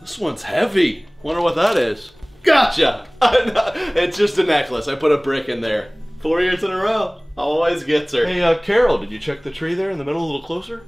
This one's heavy. Wonder what that is. Gotcha! it's just a necklace. I put a brick in there. Four years in a row. Always gets her. Hey, uh, Carol, did you check the tree there in the middle a little closer?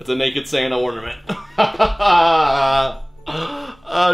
It's a naked Santa ornament. uh,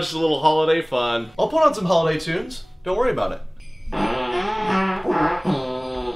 just a little holiday fun. I'll put on some holiday tunes. Don't worry about it.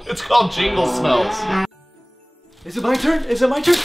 It's called Jingle Smells. Is it my turn? Is it my turn?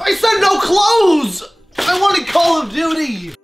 I said no clothes! I wanted Call of Duty!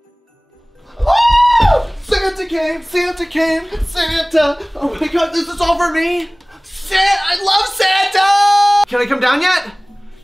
Oh! Santa came! Santa came! Santa! Oh my god, this is all for me! Santa! I love Santa! Can I come down yet?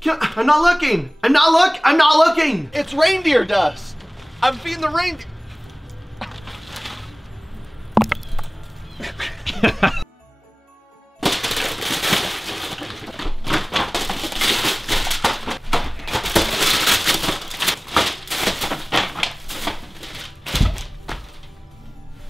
I, I'm not looking! I'm not look! I'm not looking! It's reindeer dust! I'm feeding the reindeer.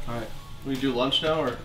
Alright, we do lunch now or?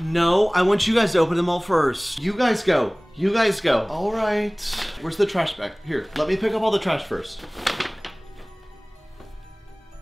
No, I want you guys to open them all first. You guys go. You guys go. Alright. Where's the trash bag? Here, let me pick up all the trash first.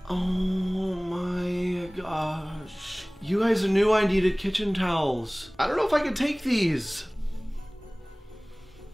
Oh my. You guys knew I needed kitchen towels. I don't know if I can take these.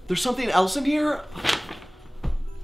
There's something else in here?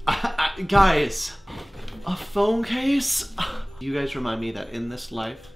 guys, a phone case? You guys remind me that in this life,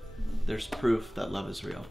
there's proof that love is real.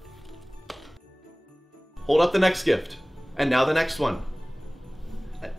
Hold up the next gift. And now the next one.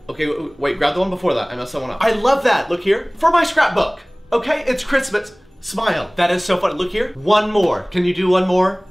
Okay, wait, grab the one before that. I messed that one up. I love that. Look here. For my scrapbook. Okay, it's Christmas. Smile. That is so funny. Look here. One more. Can you do one more?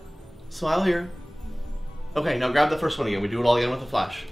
Smile here. Okay, now grab the first one again. We do it all again with a flash.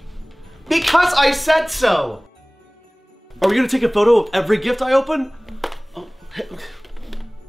Because I said so! Are we gonna take a photo of every gift I open? Oh,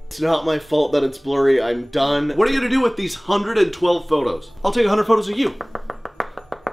It's not my fault that it's blurry. I'm done. What are you gonna do with these 112 photos? I'll take 100 photos of you.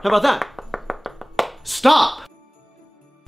How about that? Stop!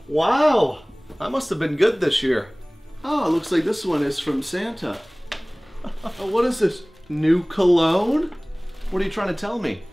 Wow, I must have been good this year. Oh, it looks like this one is from Santa. what is this? New cologne? What are you trying to tell me?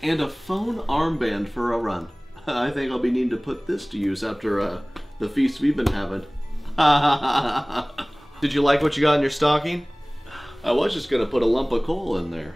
And a phone armband for a run. I think I'll be needing to put this to use after uh, the feast we've been having. Did you like what you got in your stocking? I was just gonna put a lump of coal in there.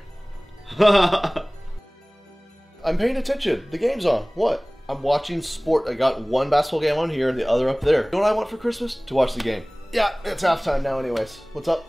I'm paying attention. The game's on. What? I'm watching sport. I got one basketball game on here and the other up there. You know what I want for Christmas? To watch the game. Yeah, it's halftime now anyways. What's up?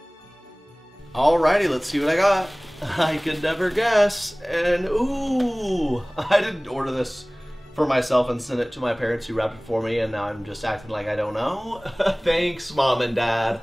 Alrighty, let's see what I got. I could never guess. And ooh, I didn't order this for myself and send it to my parents who wrapped it for me and now I'm just acting like I don't know. Thanks, mom and dad.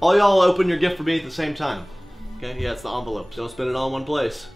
All y'all open your gift for me at the same time. Okay, yeah, it's the envelope. Don't spend it all in one place.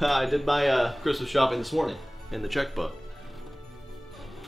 I did my uh, Christmas shopping this morning in the checkbook.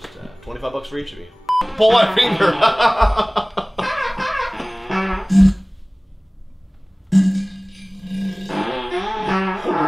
Just, uh, 25 bucks for each of you. Pull my finger!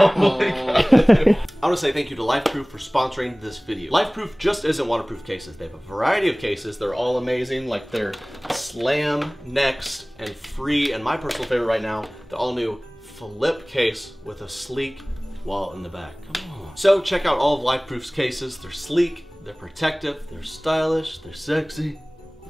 oh my god. I want to say thank you to LifeProof for sponsoring this video. LifeProof just isn't waterproof cases. They have a variety of cases. They're all amazing. Like their Slam, Next, and Free, and my personal favorite right now, the all new Flip case with a sleek wallet in the back. Come on. So check out all of LifeProof's cases. They're sleek, they're protective, they're stylish, they're sexy.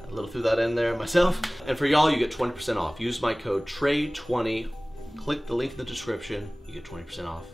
A little threw that in there myself. And for y'all, you get 20% off. Use my code TREY20. Click the link in the description. You get 20% off.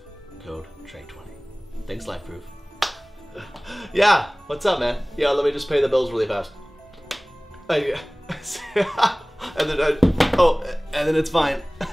Code TREY20. Thanks, LifeProof. yeah, what's up, man? Yeah, let me just pay the bills really fast. Uh, and then, I, oh, and then it's fine.